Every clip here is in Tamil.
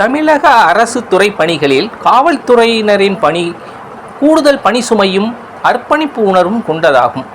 தமிழக அரசு துறை பணிகளில் காவல்துறையினரின் பணி கூடுதல் பணி சுமையும் அர்ப்பணிப்பு உணர்வும் கொண்டதாகும்.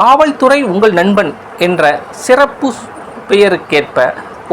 காவல்துறை உங்கள் நண்பன் என்ற சிறப்பு பெயருக்கேற்ப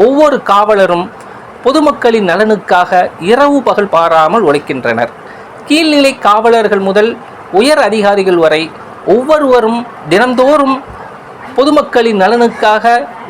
ஒவ்வொரு காவலரும் பொதுமக்களின் நலனுக்காக இரவு பகல் பாராமல் உழைக்கின்றனர். கீழ்நிலை காவலர்கள் முதல் உயர் அதிகாரிகள் வரை ஒவ்வொருவரும் தினந்தோறும் பொதுமக்களின் நலனுக்காக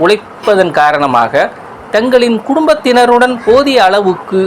உழைப்பதன் காரணமாக தங்களின் குடும்பத்தினருடன் போதிய அளவுக்கு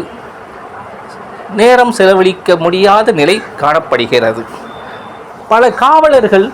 நேரம் செலவழிக்க முடியாத நிலை காணப்படுகிறது. பல காவலர்கள்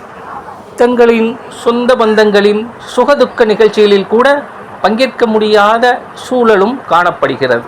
தங்களின் சொந்த பந்தங்களின் சுகதுக்க நிகழ்ச்சிகளில் கூட பங்கேற்க முடியாத சூழலும் காணப்படுகிறது.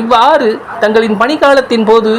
இவ்வாறு தங்களின் பணிக்காலத்தின் போது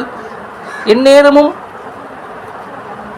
எந்நேரமும்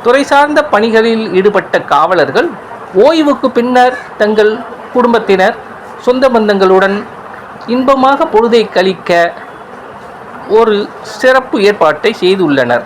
துறை சார்ந்த பணிகளில் ஈடுபட்ட காவலர்கள் ஓய்வுக்கு பின்னர் தங்கள் குடும்பத்தினர் சொந்த பந்தங்களுடன் இன்பமாக பொழுதை கழிக்க ஒரு சிறப்பு ஏற்பாட்டை செய்துள்ளனர்.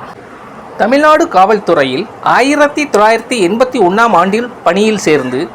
தமிழ்நாடு காவல்துறையில் ஆயிரத்தி தொள்ளாயிரத்தி எண்பத்தி ஒன்றாம் ஆண்டில் பணியில் சேர்ந்து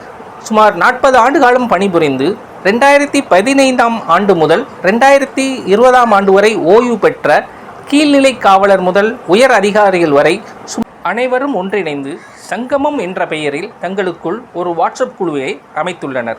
சுமார் நாற்பது ஆண்டு காலம் பணிபுரிந்து ரெண்டாயிரத்தி பதினைந்தாம் ஆண்டு முதல் ரெண்டாயிரத்தி இருபதாம் ஆண்டு வரை ஓய்வு பெற்ற கீழ்நிலை காவலர் முதல் உயர் அதிகாரிகள் வரை சு- அனைவரும் ஒன்றிணைந்து சங்கமம் என்ற பெயரில் தங்களுக்குள் ஒரு வாட்ஸ்அப் குழுவை அமைத்துள்ளனர்.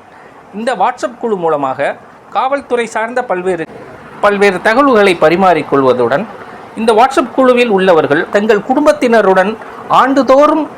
இந்த வாட்ஸ்அப் குழு மூலமாக காவல்துறை சார்ந்த பல்வேறு பல்வேறு தகவல்களை பரிமாறிக்கொள்வதுடன் இந்த வாட்ஸ்அப் குழுவில் உள்ளவர்கள் தங்கள் குடும்பத்தினருடன் ஆண்டுதோறும்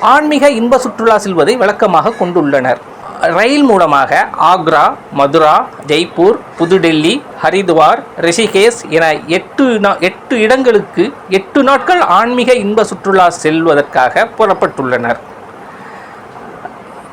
ஆன்மீக இன்ப சுற்றுலா செல்வதை வழக்கமாக கொண்டுள்ளனர். ரயில் மூலமாக ஆக்ரா மதுரா ஜெய்ப்பூர் புதுடெல்லி ஹரித்வார் ரிஷிகேஷ் என எட்டு நா- எட்டு இடங்களுக்கு எட்டு நாட்கள் ஆன்மீக இன்ப சுற்றுலா செல்வதற்காக புறப்பட்டுள்ளனர்.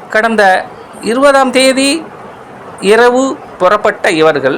கடந்த இருபதாம் தேதி இரவு புறப்பட்ட இவர்கள்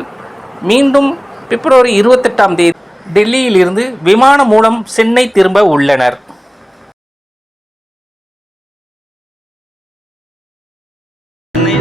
மீண்டும் பிப்ரவரி இருபத்தெட்டாம் தேதி டெல்லியிலிருந்து விமானம் மூலம் சென்னை திரும்ப உள்ளனர். சென்னை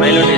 ரயில்வே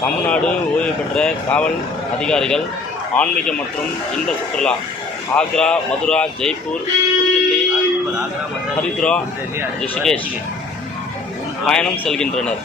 தமிழ்நாடு ஓய்வு பெற்ற காவல் அதிகாரிகள் ஆன்மீகம் மற்றும் இன்ப சுற்றுலா ஆக்ரா மதுரா ஜெய்ப்பூர் ஹரித்ரா ரிஷிகேஷ். பயணம் செல்கின்றனர்.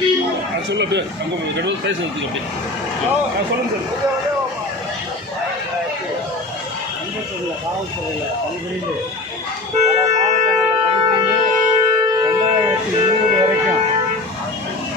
ரெண்டாயிரத்தி இருபது வரைக்கும்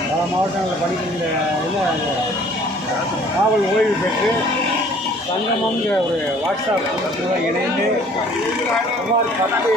பல மாவட்டங்களில் இதில் காவல் ஓய்வு பெற்று சங்கமங்கிற ஒரு வாட்ஸ்அப் குழுவில் இணைந்து சுமார் பத்து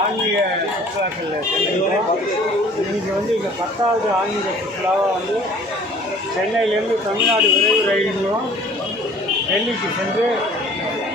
ஆன்மீக சுற்றுலாக்கள் சென்றிருக்கிறேன் இன்றைக்கி வந்து இங்கே பத்தாவது ஆன்மீக சுற்றுலாவாக வந்து சென்னையிலேருந்து தமிழ்நாடு விரைவு ரயில் மூலம் டெல்லிக்கு சென்று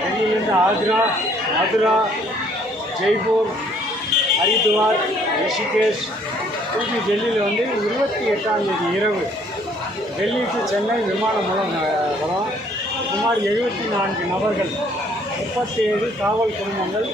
டெல்லியிலேருந்து ஆக்ரா மதுரா ஜெய்ப்பூர் ஹரித்வார் ரிஷிகேஷ் திருப்பி டெல்லியில் வந்து இருபத்தி எட்டாம் தேதி இரவு டெல்லிக்கு சென்னை விமானம் மூலம் வரும். சுமார் எழுபத்தி நான்கு நபர்கள் முப்பத்தேழு காவல் குடும்பங்கள்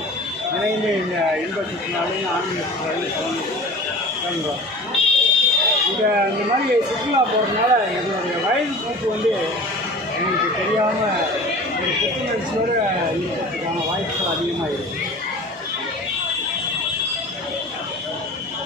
இணைந்து இந்த இன்ப சுற்றுலாவையும் ஆன்மீக சுற்றுலாவையும் கலந்து கலந்தோம் இந்த இந்த மாதிரி சுற்றுலா போகிறதுனால எங்களுடைய வயது போக்கு வந்து எங்களுக்கு தெரியாமல் ஒரு புத்துணர்ச்சியோடு இருக்கிறதுக்கான வாய்ப்புகள் அதிகமாக இருக்குது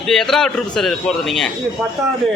இது எத்தனாவது ட்ரூப் சார் இது போகிறது நீங்கள் இது பத்தாவது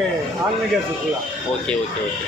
ஆன்மீக சுற்றுலா. Okay okay okay.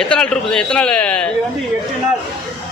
எத்தனை நாள் ட்ரூப்? எத்தனை நாள்? இது வந்து எட்டு நாள்.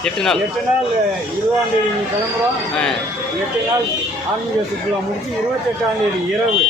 எட்டு நாள். எட்டு நாள் இருபதாம் தேதி கிளம்புறோம். எட்டு நாள் ஆன்மீக சுற்றுலா முடித்து இருபத்தெட்டாம் தேதி இரவு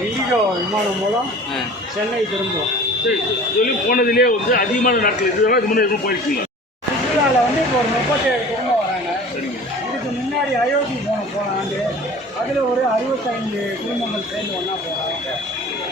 இண்டிகோ விமானம் மூலம் சென்னை திரும்புவோம் சரி சொல்லி போனதுலேயே வந்து அதிகமான நாட்கள் இதுதான் இது முன்னாடி போயிருக்கீங்க சுற்றுலாவில் வந்து இப்போ ஒரு முப்பத்தேழு குடும்பம் வராங்க. இதுக்கு முன்னாடி அயோத்தி போனோம் போன ஆண்டு அதில் ஒரு அறுபத்தைந்து குடும்பங்கள் சேர்ந்து ஒன்றா போகிறாங்க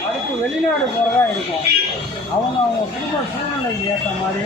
அடுத்து வெளிநாடு போகிறதா இருக்கும். அவங்க அவங்க குடும்ப சூழ்நிலைக்கு ஏற்ற மாதிரி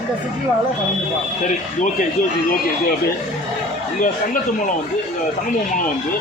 இந்த சுற்றுலாவில் கலந்துப்பாங்க. சரி ஓகே இது ஓகே இது ஓகே இது அப்படியே. உங்கள் சங்கத்து மூலம் வந்து உங்கள் சங்கம் மூலம் வந்து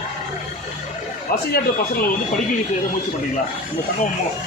வசதியற்ற பசங்களை வந்து படிக்க வைக்க முயற்சி பண்ணிக்கலாம் உங்கள் சங்கம் மூலம்.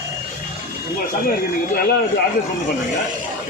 உங்கள் சங்கம் இருக்கு. நீங்கள் நல்லா ஆர்கனைஸ் பண்ணி பண்ணுறீங்க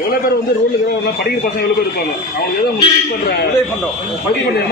எவ்வளோ பேர் வந்து ரோட்டில் இருக்கிற படிக்கிற பசங்க எவ்வளோ பேர் இருப்பாங்க? அவங்களுக்கு எதாவது உங்களுக்கு ஹெல்ப் பண்ணுற உதவி பண்ணுறோம் பதிவு பண்ண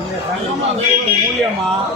இந்த சங்கம் மூலியமாக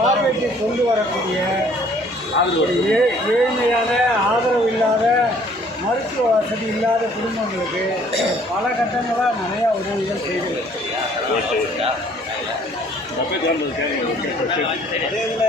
பார்வைக்கு கொண்டு வரக்கூடிய ஏ ஏழ்மையான ஆதரவு இல்லாத மருத்துவ வசதி இல்லாத குடும்பங்களுக்கு பல கட்டங்களாக நிறையா உதவிகள் செய்து அப்படியே கேளுங்க, கேளுங்க. ஓகே, சரி. அதே இதில்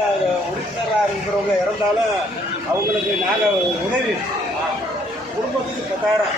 உறுப்பினராக இருக்கிறவங்க இறந்தாலும் அவங்களுக்கு நாங்கள் உதவி. குடும்பத்துக்கு பத்தாயிரம்.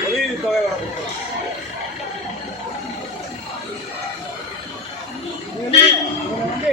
உதவி தொகை வர கொடுக்குறோம் இது வந்து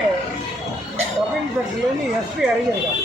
இது வந்து எஸ்பி இறங்கியிருக்காங்க.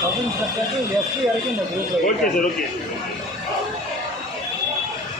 சப் இன்ஸ்பெக்டர் எஸ்பி வரைக்கும் இந்த குரூப்பில் ஓகே சார் ஓகே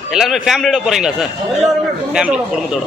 எல்லாருமே ஃபேமிலியோட போகிறீங்களா சார் எல்லாருமே ஃபேமிலி குடும்பத்தோட.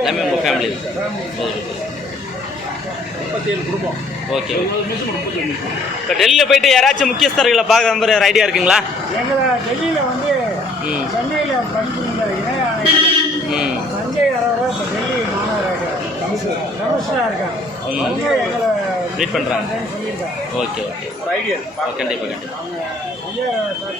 எல்லாமே உங்கள் ஃபேமிலி முப்பத்தி ஏழு குடும்பம். ஓகே. இப்போ டெல்லியில் போயிட்டு யாராச்சும் முக்கியஸ்தர்களை பார்க்க நம்புற ஐடியா இருக்குங்களா? எங்களை டெல்லியில் வந்து. சென்னையில் படிச்சிருந்த இணை ஆணையர் ம். சஞ்சய் அரவரை இப்போ டெல்லி மாநகர கமிஷனராக இருக்காங்க ம். அவங்க எங்களை Meet பண்றாங்க. பண்றேன்னு சொல்லியிருக்காங்க ஓகே ஓகே. ஒரு கண்டிப்பாக கண்டிப்பாக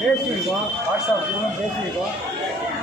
பேசியிருக்கோம் வாட்ஸ்அப் மூலம் பேசியிருக்கோம்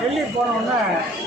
டெல்லி போனோன்னே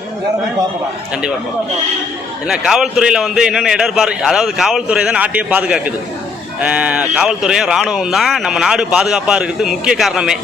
இவங்க பார்க்கலாம்? கண்டிப்பாக ஏன்னா காவல்துறையில் வந்து என்னென்ன இடர்பாடு அதாவது காவல்துறை தான் நாட்டையே பாதுகாக்குது. காவல்துறையும் இராணுவம் தான் நம்ம நாடு பாதுகாப்பாக இருக்கிறதுக்கு முக்கிய காரணமே.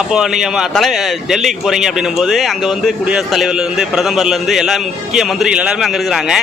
அப்போது நீங்கள் தலை டெல்லிக்கு போகிறீங்க அப்படின்னும் போது அங்கே வந்து குடியரசுத் தலைவர்லேருந்து பிரதமர்லேருந்து எல்லா முக்கிய மந்திரிகள் எல்லாருமே அங்கே இருக்கிறாங்க.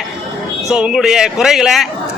ஸோ உங்களுடைய குறைகளை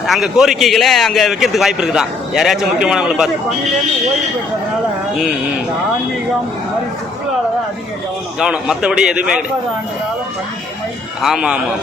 அங்கே கோரிக்கைகளை அங்கே வைக்கிறதுக்கு வாய்ப்பு இருக்குதா யாரையாச்சும் முக்கியமானவங்களை பார்த்து. ம் ம். கவனம். கவனம். மற்றபடி எதுவுமே ஆமாம் ஆமாம்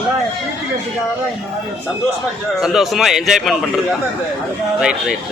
சந்தோஷமாக என்ஜாய்மெண்ட் பண்ணுறது ரைட் ரைட்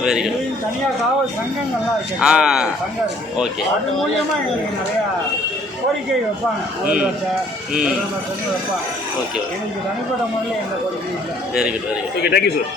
வெரி குட் எங்களுக்கு தனியாக காவல் சங்கங்கள்லாம் இருக்கு. ஆ. ஓகே கோரிக்கை வைப்பாங்க. Okay very good very good okay thank you sir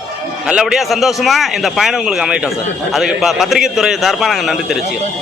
நல்லபடியாக சந்தோஷமாக இந்த பயணம் உங்களுக்கு அமையட்டும் சார் அதுக்கு ப பத்திரிகை துறை தரப்பாக நாங்கள் நன்றி தெரிவிச்சுக்கிறோம்.